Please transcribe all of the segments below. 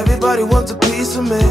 Everybody wants a piece of me.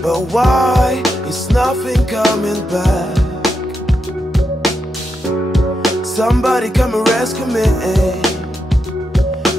But why is nothing coming back? Somebody come and rescue me.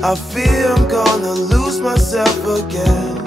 I feel I'm gonna lose myself again.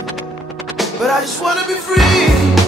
But I just wanna be free.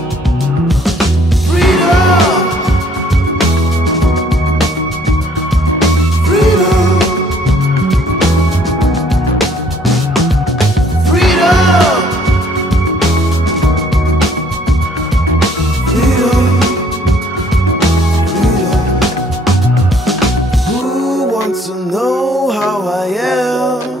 Know how I am?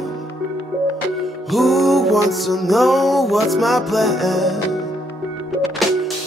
Who wants to know what's my plan?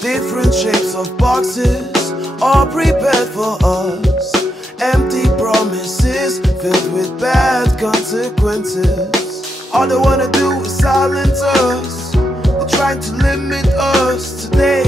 Different shapes of boxes are prepared for us. Empty promises filled with bad consequences. All they wanna do is silence us. They're trying to limit us. Today,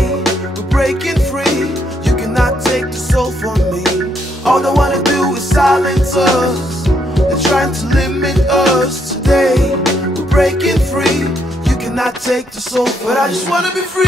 us. They're trying to limit us. Today, we're breaking free. You cannot take the soul. But I just wanna be free.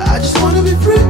I just wanna be free.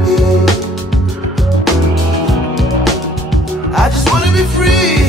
I just wanna be free.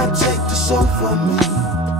Cannot take the soul from me.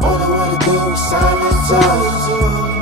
All I wanna do is silence us.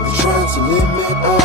They're trying to limit us